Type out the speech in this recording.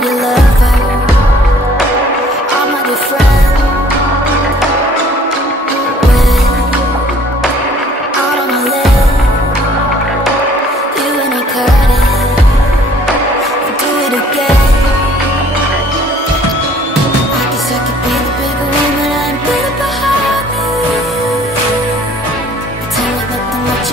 Your love.